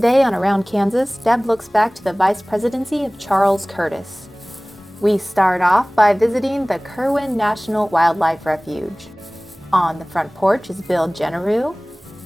Today on Around Kansas, Deb looks back to the vice presidency of Charles Curtis. We start off by visiting the Kirwin National Wildlife Refuge. On the front porch is Bill Genereux.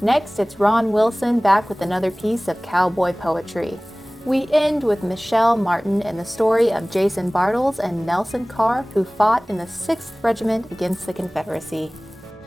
Next, it's Ron Wilson back with another piece of cowboy poetry. We end with Michelle Martin and the story of Jason Bartles and Nelson Carr, who fought in the 6th Regiment against the Confederacy.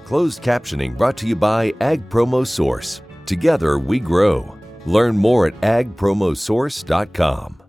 Closed captioning brought to you by Ag Promo Source. Together we grow. Learn more at agpromosource.com.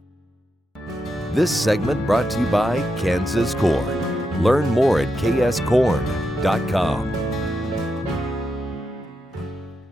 This segment brought to you by Kansas Corn. Learn more at kscorn.com.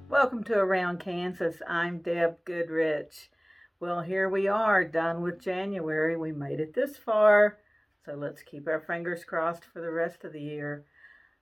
Welcome to Around Kansas. I'm Deb Goodrich. Well, here we are, done with January. We made it this far, so let's keep our fingers crossed for the rest of the year.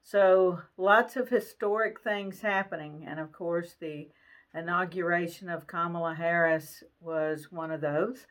So, lots of historic things happening, and of course, the inauguration of Kamala Harris was one of those,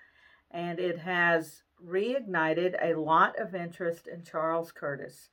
and it has reignited a lot of interest in Charles Curtis,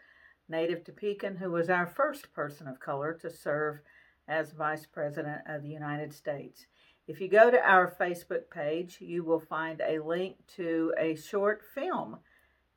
native to Pekin, who was our first person of color to serve as Vice President of the United States. If you go to our Facebook page, you will find a link to a short film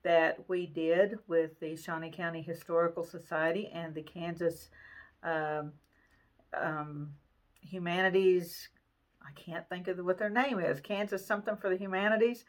that we did with the Shawnee County Historical Society and the Kansas um, um, Humanities. I can't think of what their name is. Kansas something for the Humanities.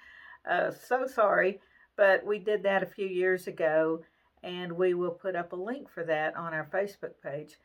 Uh, so sorry, but we did that a few years ago, and we will put up a link for that on our Facebook page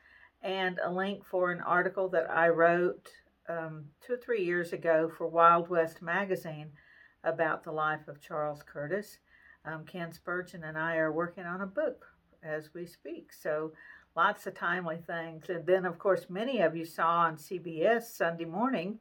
and a link for an article that I wrote um, two or three years ago for Wild West magazine about the life of Charles Curtis. Um, Ken Spurgeon and I are working on a book as we speak. So lots of timely things. And then, of course, many of you saw on CBS Sunday morning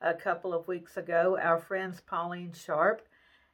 a couple of weeks ago our friends Pauline Sharp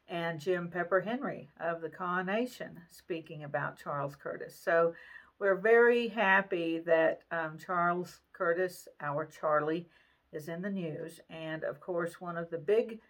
and Jim Pepper Henry of the Kaw Nation speaking about Charles Curtis. So we're very happy that um, Charles Curtis, our Charlie, is in the news. And of course, one of the big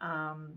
um,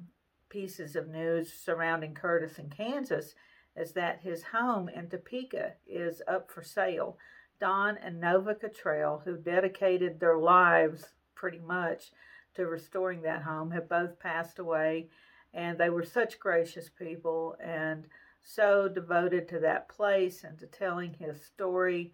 pieces of news surrounding Curtis in Kansas is that his home in Topeka is up for sale. Don and Nova Cottrell, who dedicated their lives pretty much to restoring that home, have both passed away. And they were such gracious people and so devoted to that place and to telling his story.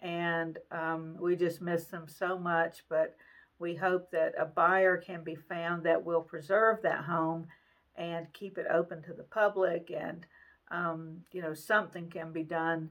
And um, we just miss them so much. But we hope that a buyer can be found that will preserve that home and keep it open to the public and um, you know something can be done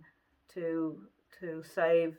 to to save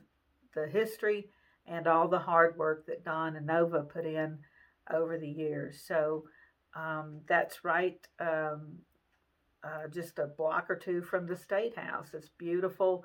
the history and all the hard work that Don and Nova put in over the years. So um, that's right, um, uh, just a block or two from the State House. It's beautiful,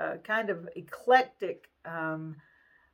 uh, kind of eclectic um,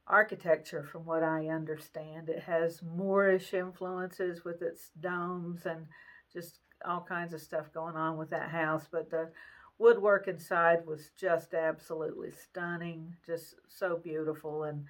architecture, from what I understand. It has Moorish influences with its domes and just all kinds of stuff going on with that house. But the woodwork inside was just absolutely stunning, just so beautiful. And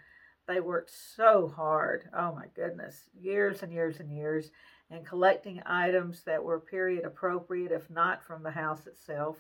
they worked so hard. Oh my goodness, years and years and years, and collecting items that were period appropriate, if not from the house itself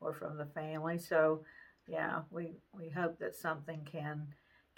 or from the family. So, yeah, we we hope that something can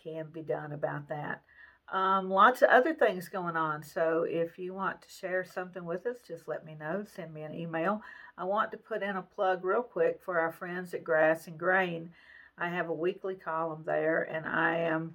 can be done about that. Um, lots of other things going on. So if you want to share something with us, just let me know. Send me an email. I want to put in a plug real quick for our friends at Grass and Grain. I have a weekly column there, and I am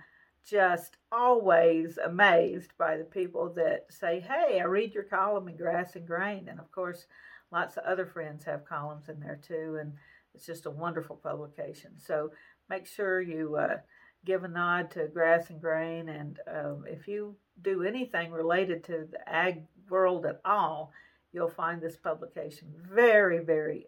just always amazed by the people that say, Hey, I read your column in Grass and Grain. And of course, lots of other friends have columns in there too. And it's just a wonderful publication. So make sure you. Uh, give a nod to grass and grain. And um, if you do anything related to the ag world at all, you'll find this publication very, very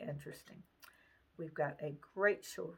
interesting. We've got a great show,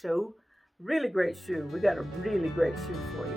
show, really great shoe. We got a really great shoe for you.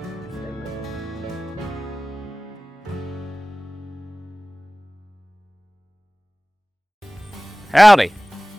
Howdy,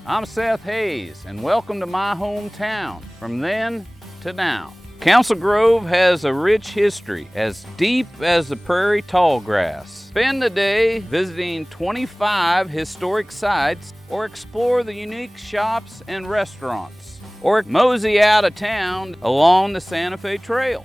I'm Seth Hayes, and welcome to my hometown from then to now. Council Grove has a rich history as deep as the prairie tall grass. Spend the day visiting 25 historic sites or explore the unique shops and restaurants or mosey out of town along the Santa Fe Trail.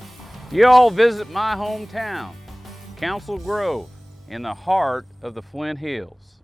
You all visit my hometown, Council Grove, in the heart of the Flint Hills.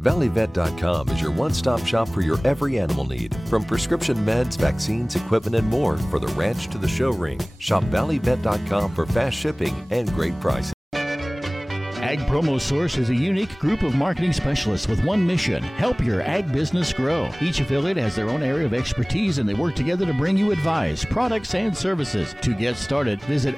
ValleyVet.com is your one stop shop for your every animal need, from prescription meds, vaccines, equipment, and more for the ranch to the show ring. Shop ValleyVet.com for fast shipping and great prices. Ag Promo Source is a unique group of marketing specialists with one mission help your ag business grow. Each affiliate has their own area of expertise and they work together to bring you advice, products, and services. To get started, visit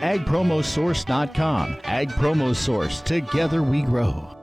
agpromosource.com. Ag Promo Source, together we grow.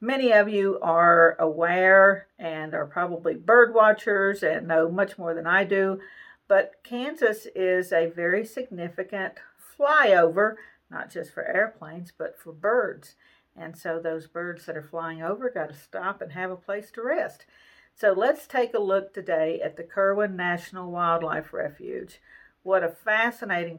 Many of you are aware and are probably bird watchers and know much more than I do, but Kansas is a very significant flyover, not just for airplanes, but for birds. And so those birds that are flying over got to stop and have a place to rest. So let's take a look today at the Kirwin National Wildlife Refuge. What a fascinating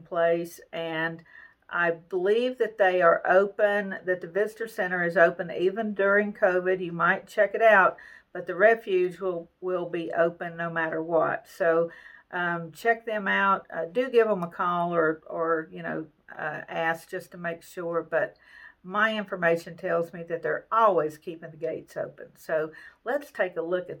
place and I believe that they are open, that the visitor center is open even during COVID. You might check it out, but the refuge will, will be open no matter what. So um, check them out. Uh, do give them a call or, or you know, uh, ask just to make sure. But my information tells me that they're always keeping the gates open. So let's take a look at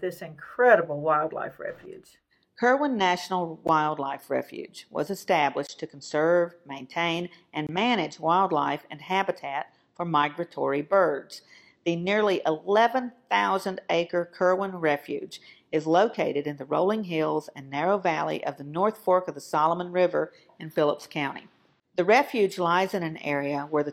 this incredible wildlife refuge. Kirwin National Wildlife Refuge was established to conserve, maintain, and manage wildlife and habitat for migratory birds. The nearly 11,000 acre Kirwin Refuge is located in the rolling hills and narrow valley of the North Fork of the Solomon River in Phillips County. The refuge lies in an area where the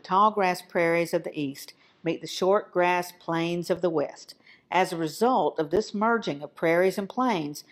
tall grass prairies of the east meet the short grass plains of the west. As a result of this merging of prairies and plains,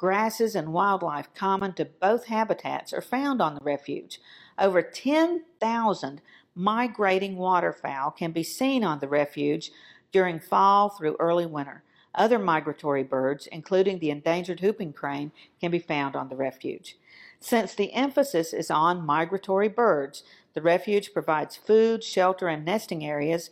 grasses, and wildlife common to both habitats are found on the refuge. Over 10,000 migrating waterfowl can be seen on the refuge during fall through early winter. Other migratory birds, including the endangered whooping crane, can be found on the refuge. Since the emphasis is on migratory birds, the refuge provides food, shelter, and nesting areas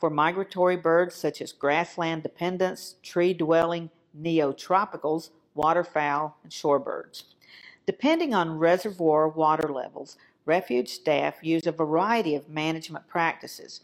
for migratory birds such as grassland dependents, tree dwelling neotropicals, waterfowl, and shorebirds. Depending on reservoir water levels, refuge staff use a variety of management practices.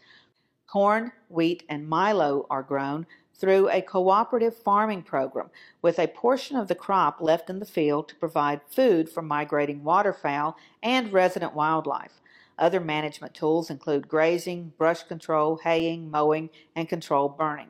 Corn, wheat, and milo are grown through a cooperative farming program, with a portion of the crop left in the field to provide food for migrating waterfowl and resident wildlife. Other management tools include grazing, brush control, haying, mowing, and controlled burning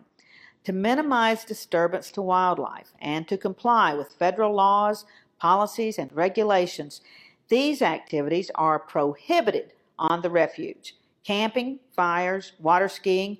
to minimize disturbance to wildlife and to comply with federal laws, policies, and regulations, these activities are prohibited on the refuge. Camping, fires, water skiing,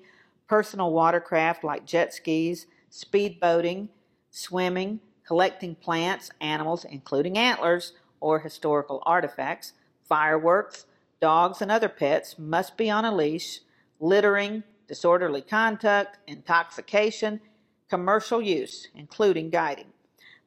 personal watercraft like jet skis, speed boating, swimming, collecting plants, animals, including antlers or historical artifacts, fireworks, dogs, and other pets must be on a leash, littering, disorderly conduct, intoxication, commercial use, including guiding.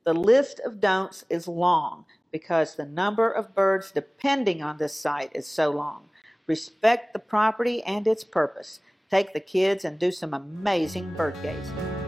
The list of don'ts is long because the number of birds depending on this site is so long. Respect the property and its purpose. Take the kids and do some amazing bird gazing.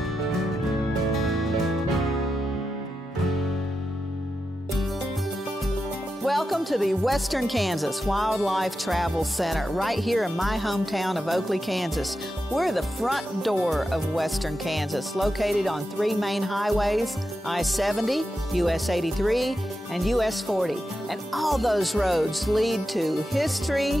Welcome to the Western Kansas Wildlife Travel Center, right here in my hometown of Oakley, Kansas. We're the front door of Western Kansas, located on three main highways I 70, US 83, and US 40. And all those roads lead to history,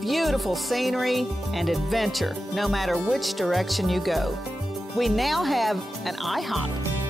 beautiful scenery, and adventure, no matter which direction you go. We now have an IHOP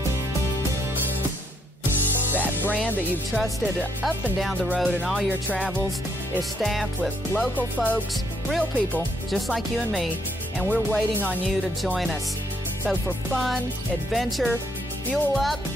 that brand that you've trusted up and down the road in all your travels is staffed with local folks, real people just like you and me, and we're waiting on you to join us. So for fun, adventure, fuel up,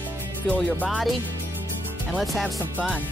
fuel your body, and let's have some fun.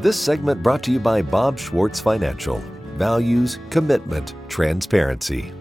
This segment brought to you by Bob Schwartz Financial. Values, commitment, transparency.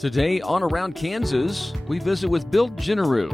Today on Around Kansas, we visit with Bill Genereux.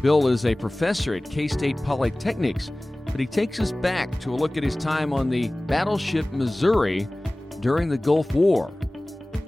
Bill is a professor at K State Polytechnics, but he takes us back to a look at his time on the battleship Missouri during the Gulf War,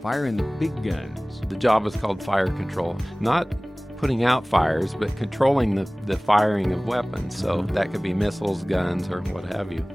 firing the big guns. The job is called fire control, not putting out fires, but controlling the, the firing of weapons. So Mm-hmm. that could be missiles, guns, or what have you.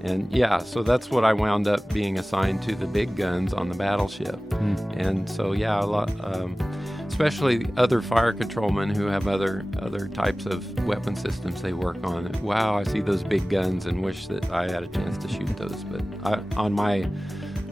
And yeah, so that's what I wound up being assigned to the big guns on the battleship. Hmm. And so yeah, a lot, um, especially other fire controlmen who have other other types of weapon systems they work on. Wow, I see those big guns and wish that I had a chance to shoot those. But I, on my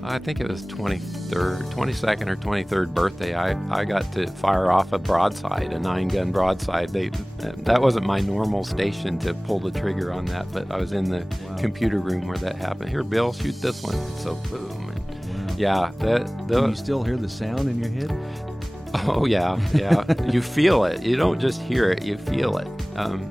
I think it was 23rd, 22nd or 23rd birthday. I, I got to fire off a broadside, a nine gun broadside. They that wasn't my normal station to pull the trigger on that, but I was in the computer room where that happened. Here, Bill, shoot this one. So boom, and yeah, that Can you still hear the sound in your head? Oh yeah, yeah. you feel it. You don't just hear it; you feel it. Um,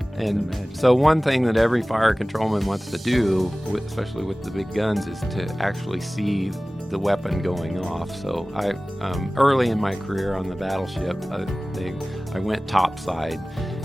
and so, one thing that every fire controlman wants to do, especially with the big guns, is to actually see the weapon going off. So, I um, early in my career on the battleship, uh, they, I went topside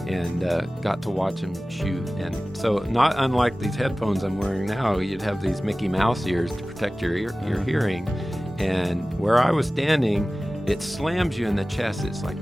and uh, got to watch them shoot. And so, not unlike these headphones I'm wearing now, you'd have these Mickey Mouse ears to protect your ear, your Uh-huh. hearing. And where I was standing, it slams you in the chest. It's like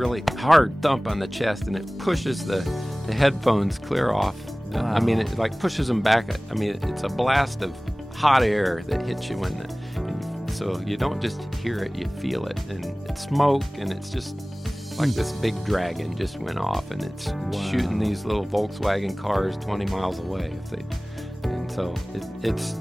really hard thump on the chest, and it pushes the, the headphones clear off. Uh, I mean, it like pushes them back. I mean, it's a blast of hot air that hits you when the, and so you don't just hear it, you feel it, and it's smoke, and it's just like this big dragon just went off, and it's shooting these little Volkswagen cars 20 miles away. If they, and so it, it's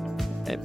it,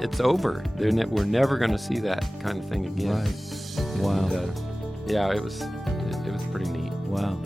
it's over. Ne- we're never going to see that kind of thing again. Right. Wow. And, uh, yeah, it was it, it was pretty neat. Wow.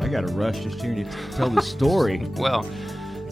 I got a rush just hearing you tell the story. Well,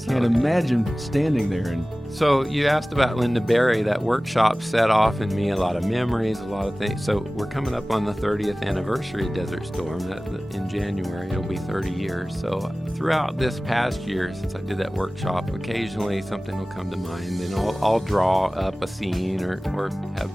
Can't imagine standing there and So you asked about Lynda Barry. That workshop set off in me a lot of memories, a lot of things. So we're coming up on the 30th anniversary of Desert Storm. That, that- in January, it'll be 30 years. So throughout this past year, since I did that workshop, occasionally something will come to mind, and I'll, I'll draw up a scene or, or have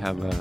have uh,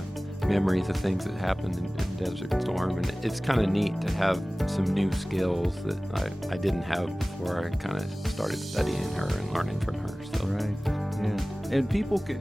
memories of things that happened in, in Desert Storm. And it's kind of neat to have some new skills that I, I didn't have before I kind of started studying her and learning from her. So. right. Yeah. And people can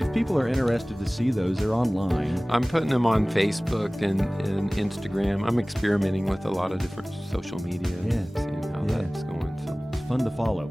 if people are interested to see those, they're online. I'm putting them on Facebook and, and Instagram. I'm experimenting with a lot of different social media and Yeah. seeing how Yeah. that's going. So It's fun to follow.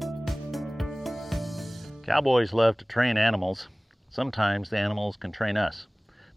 Cowboys love to train animals. Sometimes the animals can train us.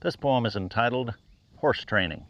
This poem is entitled Horse Training.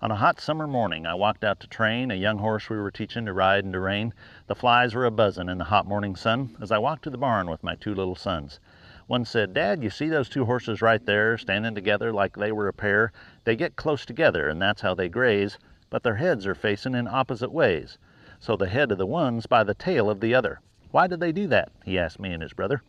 On a hot summer morning, I walked out to train a young horse we were teaching to ride and to rein. The flies were a buzzing in the hot morning sun as I walked to the barn with my two little sons. One said, Dad, you see those two horses right there standing together like they were a pair? They get close together, and that's how they graze, but their heads are facing in opposite ways. So the head of the one's by the tail of the other. Why do they do that? he asked me and his brother.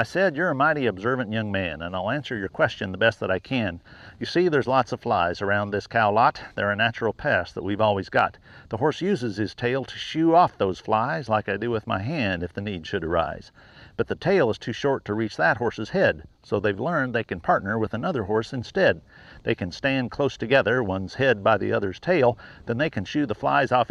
I said, You're a mighty observant young man, and I'll answer your question the best that I can. You see, there's lots of flies around this cow lot. They're a natural pest that we've always got. The horse uses his tail to shoo off those flies, like I do with my hand if the need should arise. But the tail is too short to reach that horse's head, so they've learned they can partner with another horse instead. They can stand close together, one's head by the other's tail, then they can shoo the flies off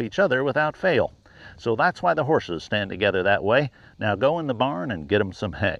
each other without fail. So that's why the horses stand together that way. Now go in the barn and get get 'em some hay.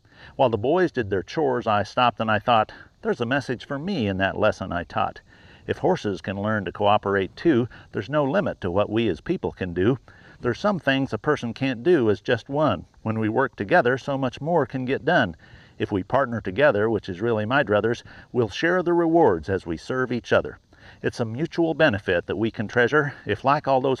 While the boys did their chores, I stopped and I thought, there's a message for me in that lesson I taught. If horses can learn to cooperate too, there's no limit to what we as people can do. There's some things a person can't do as just one. When we work together, so much more can get done. If we partner together, which is really my druthers, we'll share the rewards as we serve each other. It's a mutual benefit that we can treasure if, like all those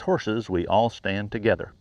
horses, we all stand together.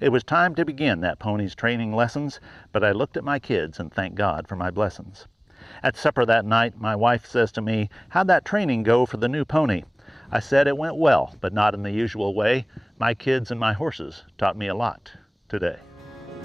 It was time to begin that pony's training lessons, but I looked at my kids and thanked God for my blessings. At supper that night, my wife says to me, How'd that training go for the new pony? I said it went well, but not in the usual way. My kids and my horses taught me a lot today.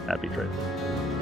Happy trails.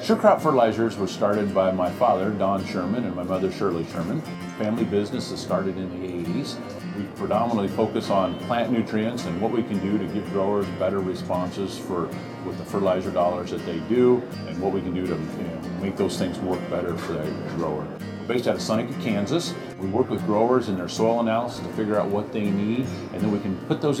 Sure Crop Fertilizers was started by my father, Don Sherman, and my mother, Shirley Sherman. Family business that started in the 80s. We predominantly focus on plant nutrients and what we can do to give growers better responses for with the fertilizer dollars that they do and what we can do to you know, make those things work better for that grower based out of Seneca, Kansas. We work with growers in their soil analysis to figure out what they need, and then we can put those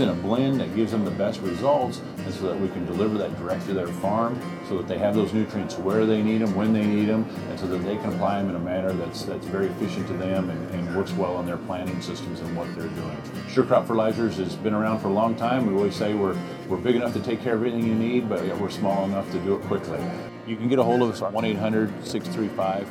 in a blend that gives them the best results, and so that we can deliver that direct to their farm, so that they have those nutrients where they need them, when they need them, and so that they can apply them in a manner that's that's very efficient to them and, and works well on their planting systems and what they're doing. Sure Crop Fertilizers has been around for a long time. We always say we're we're big enough to take care of everything you need, but we're small enough to do it quickly. You can get a hold of us at 1 800 635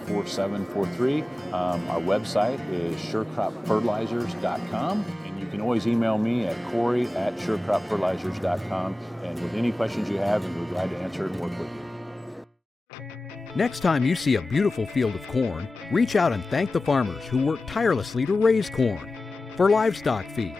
4743. Um, our website is surecropfertilizers.com. And you can always email me at corey at surecropfertilizers.com. And with any questions you have, we're glad to answer and work with you. Next time you see a beautiful field of corn, reach out and thank the farmers who work tirelessly to raise corn for livestock feed,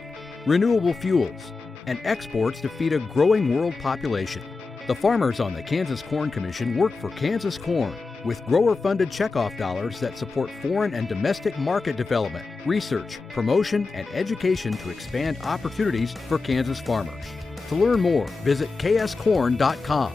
renewable fuels, and exports to feed a growing world population. The farmers on the Kansas Corn Commission work for Kansas Corn with grower funded checkoff dollars that support foreign and domestic market development, research, promotion, and education to expand opportunities for Kansas farmers. To learn more, visit kscorn.com.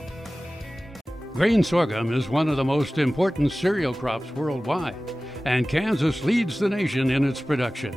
Grain sorghum is one of the most important cereal crops worldwide, and Kansas leads the nation in its production.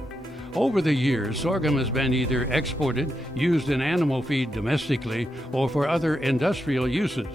Over the years, sorghum has been either exported, used in animal feed domestically, or for other industrial uses.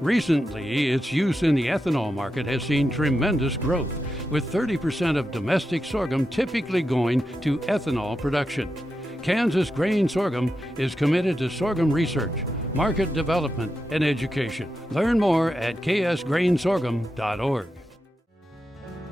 Recently, its use in the ethanol market has seen tremendous growth, with 30% of domestic sorghum typically going to ethanol production. Kansas Grain Sorghum is committed to sorghum research, market development, and education. Learn more at ksgrainsorghum.org.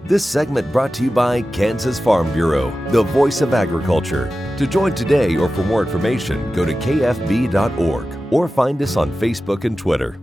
This segment brought to you by Kansas Farm Bureau, the voice of agriculture. To join today or for more information, go to kfb.org or find us on Facebook and Twitter.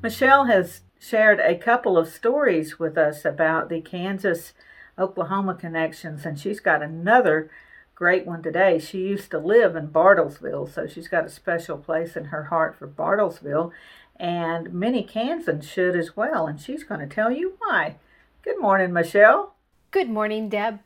Michelle has shared a couple of stories with us about the Kansas Oklahoma connections, and she's got another great one today. She used to live in Bartlesville, so she's got a special place in her heart for Bartlesville, and many Kansans should as well, and she's going to tell you why. Good morning, Michelle. Good morning, Deb.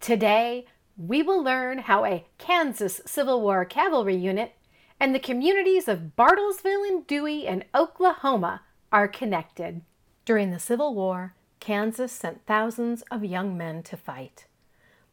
Today, we will learn how a Kansas Civil War cavalry unit and the communities of Bartlesville and Dewey and Oklahoma are connected. During the Civil War, Kansas sent thousands of young men to fight.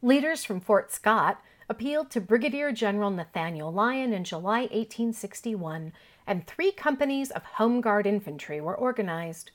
Leaders from Fort Scott appealed to Brigadier General Nathaniel Lyon in July 1861, and three companies of Home Guard infantry were organized.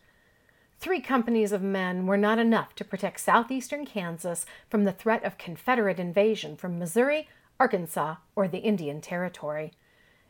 Three companies of men were not enough to protect southeastern Kansas from the threat of Confederate invasion from Missouri, Arkansas, or the Indian Territory.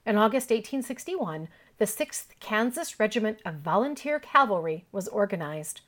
In August 1861, the 6th Kansas Regiment of Volunteer Cavalry was organized.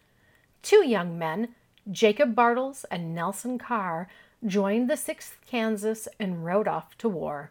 Two young men, Jacob Bartles and Nelson Carr, joined the 6th Kansas and rode off to war.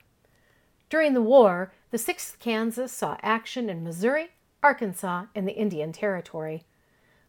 During the war, the 6th Kansas saw action in Missouri, Arkansas, and the Indian Territory.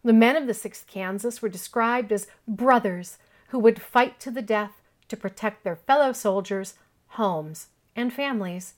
The men of the 6th Kansas were described as brothers who would fight to the death to protect their fellow soldiers, homes, and families.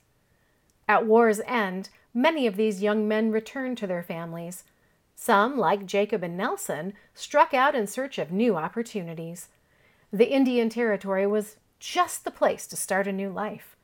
At war's end, many of these young men returned to their families. Some, like Jacob and Nelson, struck out in search of new opportunities. The Indian Territory was just the place to start a new life.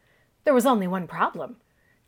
There was only one problem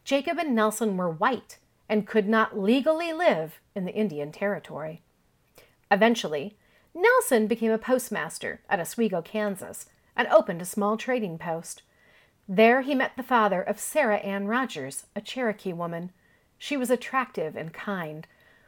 Jacob and Nelson were white and could not legally live in the Indian Territory. Eventually, Nelson became a postmaster at Oswego, Kansas, and opened a small trading post. There he met the father of Sarah Ann Rogers, a Cherokee woman. She was attractive and kind.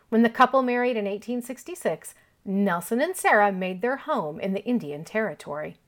When the couple married in 1866, Nelson and Sarah made their home in the Indian Territory.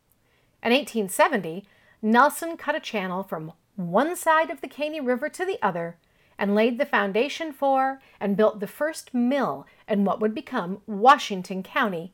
In 1870, Nelson cut a channel from one side of the Caney River to the other and laid the foundation for and built the first mill in what would become Washington County.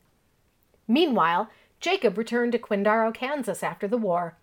Meanwhile, Jacob returned to Quindaro, Kansas after the war.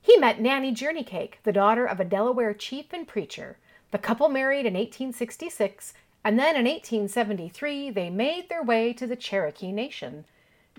He met Nanny Journeycake, the daughter of a Delaware chief and preacher. The couple married in 1866, and then in 1873 they made their way to the Cherokee Nation.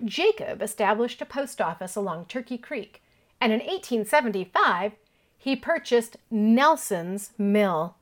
Jacob established a post office along Turkey Creek, and in 1875 he purchased Nelson's Mill.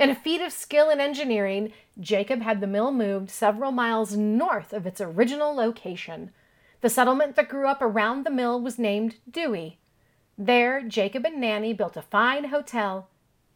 In a feat of skill and engineering, Jacob had the mill moved several miles north of its original location. The settlement that grew up around the mill was named Dewey. There, Jacob and Nanny built a fine hotel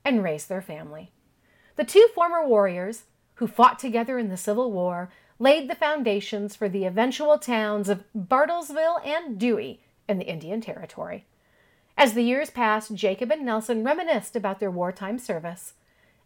and raised their family. The two former warriors, who fought together in the Civil War, laid the foundations for the eventual towns of Bartlesville and Dewey in the Indian Territory. As the years passed, Jacob and Nelson reminisced about their wartime service.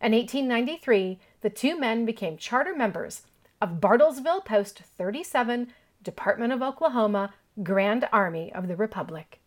In 1893, the two men became charter members of Bartlesville Post 37, Department of Oklahoma, Grand Army of the Republic.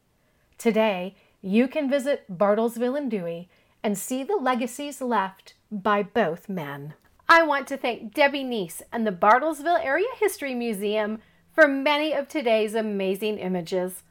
Today, you can visit Bartlesville and Dewey and see the legacies left by both men. I want to thank Debbie Neese and the Bartlesville Area History Museum for many of today's amazing images.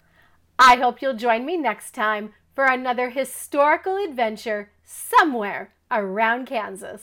I hope you'll join me next time for another historical adventure somewhere around Kansas.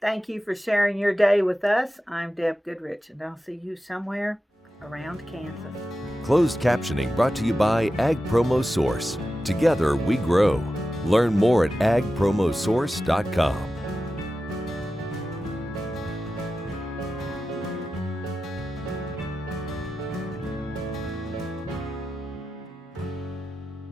Thank you for sharing your day with us. I'm Deb Goodrich, and I'll see you somewhere around Kansas. Closed captioning brought to you by Ag Promo Source. Together we grow. Learn more at agpromosource.com.